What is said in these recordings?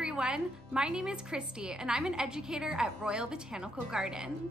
everyone. My name is Christy and I'm an educator at Royal Botanical Gardens.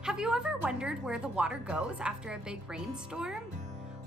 Have you ever wondered where the water goes after a big rainstorm?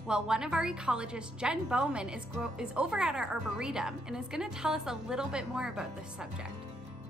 Well, one of our ecologists, Jenn Bowman, is, is over at our Arboretum and is gonna tell us a little bit more about this subject.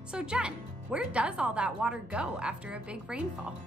So Jenn, where does all that water go after a big rainfall?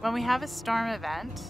When we have a storm event,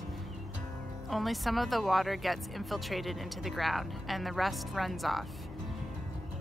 only some of the water gets infiltrated into the ground and the rest runs off.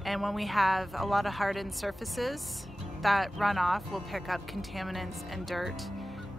And when we have a lot of hardened surfaces, that runoff will pick up contaminants and dirt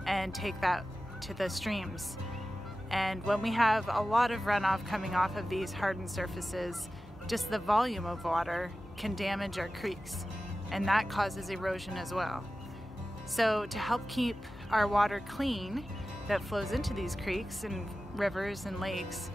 and take that to the streams. And when we have a lot of runoff coming off of these hardened surfaces, just the volume of water can damage our creeks and that causes erosion as well. So to help keep our water clean that flows into these creeks and rivers and lakes,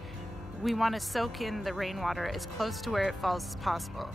we want to soak in the rainwater as close to where it falls as possible.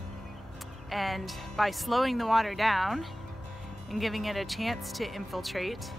And by slowing the water down and giving it a chance to infiltrate,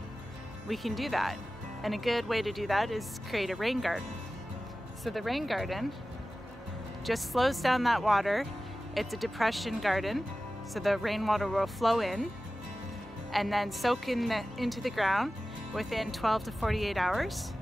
we can do that. And a good way to do that is create a rain garden. So the rain garden just slows down that water. It's a depression garden, so the rainwater will flow in and then soak in the, into the ground within 12 to 48 hours.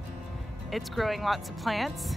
It's growing lots of plants.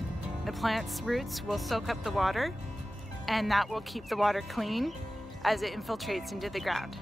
The plant's roots will soak up the water and that will keep the water clean as it infiltrates into the ground.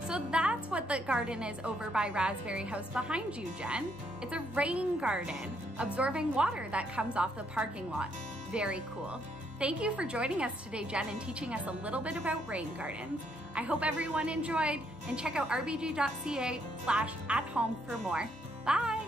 So that's what the garden is over by Rasberry House behind you, Jenn. It's a rain garden, absorbing water that comes off the parking lot. Very cool. Thank you for joining us today, Jenn, and teaching us a little bit about rain gardens. I hope everyone enjoyed and check out rbg.ca slash at home for more. Bye!